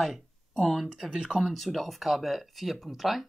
Hi und willkommen zu der Aufgabe 4.3.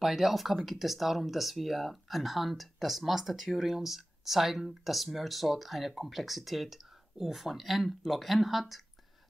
Bei der Aufgabe geht es darum, dass wir anhand des Master-Theorems zeigen, dass Merge Sort eine Komplexität O von n log n hat.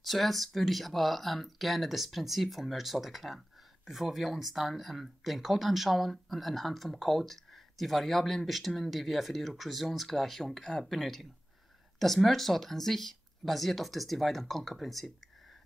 Zuerst würde ich aber ähm, gerne das Prinzip von Merge Sort erklären, bevor wir uns dann ähm, den Code anschauen und anhand vom Code die Variablen bestimmen, die wir für die Rekursionsgleichung äh, benötigen. Das Merge Sort an sich basiert auf das Divide and Conquer Prinzip.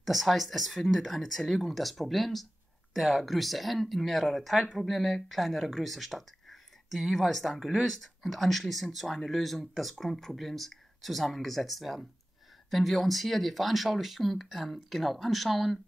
Das heißt, es findet eine Zerlegung des Problems der Größe n in mehrere Teilprobleme kleinerer Größe statt, die jeweils dann gelöst und anschließend zu einer Lösung des Grundproblems zusammengesetzt werden. Wenn wir uns hier die Veranschaulichung ähm, genau anschauen,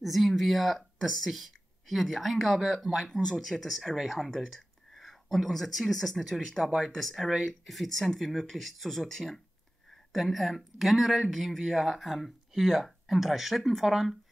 sehen wir, dass sich hier die Eingabe um ein unsortiertes Array handelt. Und unser Ziel ist es natürlich dabei, das Array effizient wie möglich zu sortieren. Denn ähm, generell gehen wir ähm, hier in drei Schritten voran.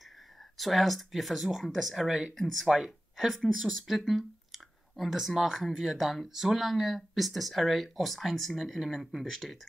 Zuerst, wir versuchen das Array in zwei Hälften zu splitten und das machen wir dann so lange, bis das Array aus einzelnen Elementen besteht.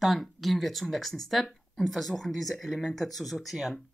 Dann gehen wir zum nächsten Step und versuchen diese Elemente zu sortieren.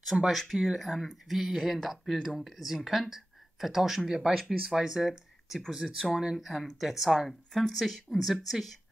Zum Beispiel, ähm, wie ihr hier in der Abbildung sehen könnt, vertauschen wir beispielsweise die Positionen ähm, der Zahlen 50 und 70,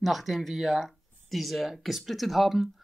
nachdem wir diese gesplittet haben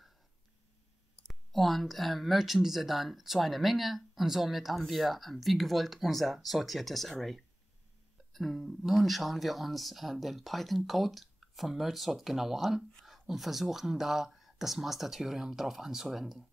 und äh, merchen diese dann zu einer Menge und somit haben wir äh, wie gewollt unser sortiertes Array. Nun schauen wir uns äh, den Python-Code vom Merge Sort genauer an und versuchen da das Master-Theorem darauf anzuwenden.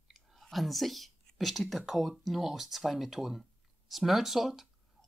An sich besteht der Code nur aus zwei Methoden, Merge Sort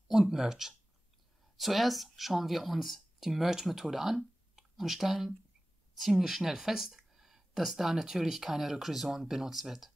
und Merge. Zuerst schauen wir uns die Merge-Methode an und stellen ziemlich schnell fest, dass da natürlich keine Rekursion benutzt wird.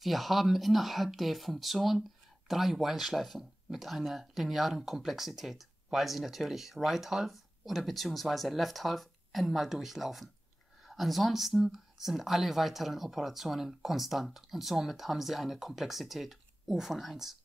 Wir haben innerhalb der Funktion drei While-Schleifen mit einer linearen Komplexität, weil sie natürlich right half oder beziehungsweise left half einmal durchlaufen. Ansonsten sind alle weiteren Operationen konstant und somit haben sie eine Komplexität u von 1.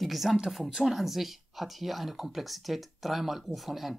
Die gesamte Funktion an sich hat hier eine Komplexität 3 mal u von n.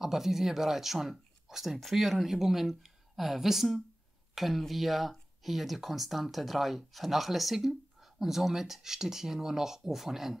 Aber wie wir bereits schon aus den früheren Übungen äh, wissen, können wir hier die Konstante 3 vernachlässigen und somit steht hier nur noch O von n.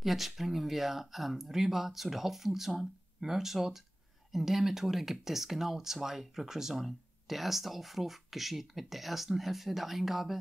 Jetzt springen wir ähm, rüber zu der Hauptfunktion Merge Sort. In der Methode gibt es genau zwei Rekursionen. Der erste Aufruf geschieht mit der ersten Hälfte der Eingabe,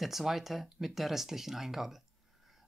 der zweite mit der restlichen Eingabe.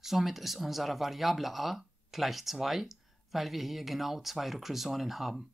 Somit ist unsere Variable a gleich 2, weil wir hier genau zwei Rekursionen haben.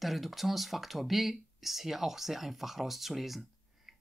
Der Reduktionsfaktor b ist hier auch sehr einfach rauszulesen.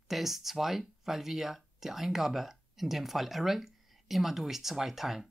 Der ist 2, weil wir die Eingabe, in dem Fall Array, immer durch 2 teilen.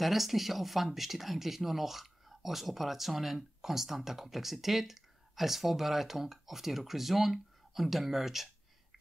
Der restliche Aufwand besteht eigentlich nur noch aus Operationen konstanter Komplexität als Vorbereitung auf die Rekursion und dem Merge,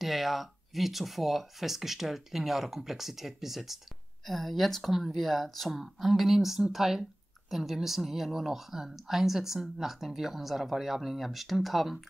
der ja wie zuvor festgestellt lineare Komplexität besitzt. Äh, jetzt kommen wir zum angenehmsten Teil, denn wir müssen hier nur noch äh, einsetzen, nachdem wir unsere Variablen ja bestimmt haben.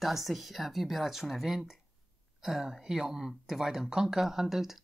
Da es sich, äh, wie bereits schon erwähnt, äh, hier um Divide and Conquer handelt,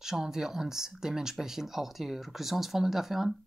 schauen wir uns dementsprechend auch die Rekursionsformel dafür an.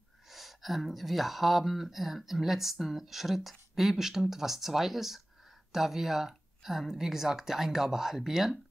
Ähm, wir haben äh, im letzten Schritt b bestimmt, was 2 ist, da wir, ähm, wie gesagt, die Eingabe halbieren.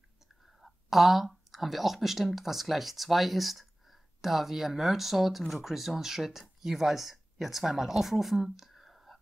a haben wir auch bestimmt, was gleich 2 ist, da wir Merge Sort im Rekursionsschritt jeweils ja zweimal aufrufen.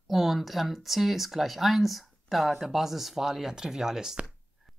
Und ähm, c ist gleich 1, da der Basiswahl ja trivial ist.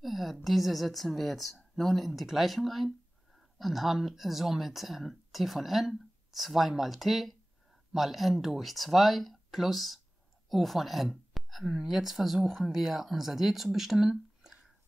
Äh, diese setzen wir jetzt nun in die Gleichung ein und haben somit ähm, t von n 2 mal t mal n durch 2 plus o von n. Ähm, jetzt versuchen wir unser d zu bestimmen,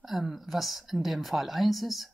ähm, was in dem Fall 1 ist,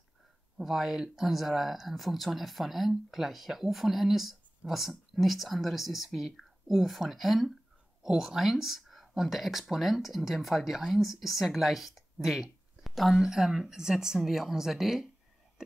weil unsere ähm, Funktion f von n gleich ja o von n ist, was nichts anderes ist wie o von n hoch 1 und der Exponent, in dem Fall die 1, ist ja gleich d. Dann ähm, setzen wir unser d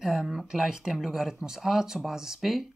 ähm, gleich dem Logarithmus a zur Basis b,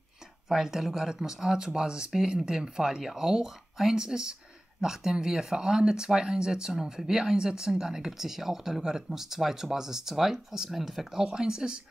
weil der Logarithmus a zur Basis b in dem Fall ja auch 1 ist. Nachdem wir für a eine 2 einsetzen und für b einsetzen, dann ergibt sich hier auch der Logarithmus 2 zur Basis 2, was im Endeffekt auch 1 ist.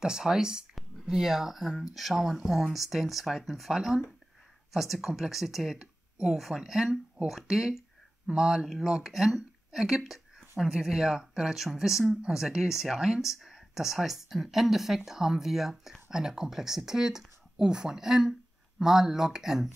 Das heißt, wir ähm, schauen uns den zweiten Fall an, was die Komplexität O von n hoch d mal log n ergibt. Und wie wir ja bereits schon wissen, unser d ist ja 1. Das heißt, im Endeffekt haben wir eine Komplexität U von n mal log n.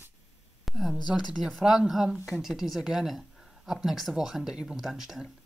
Ähm, solltet ihr Fragen haben, könnt ihr diese gerne ab nächste Woche in der Übung dann stellen.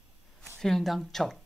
Vielen Dank, ciao.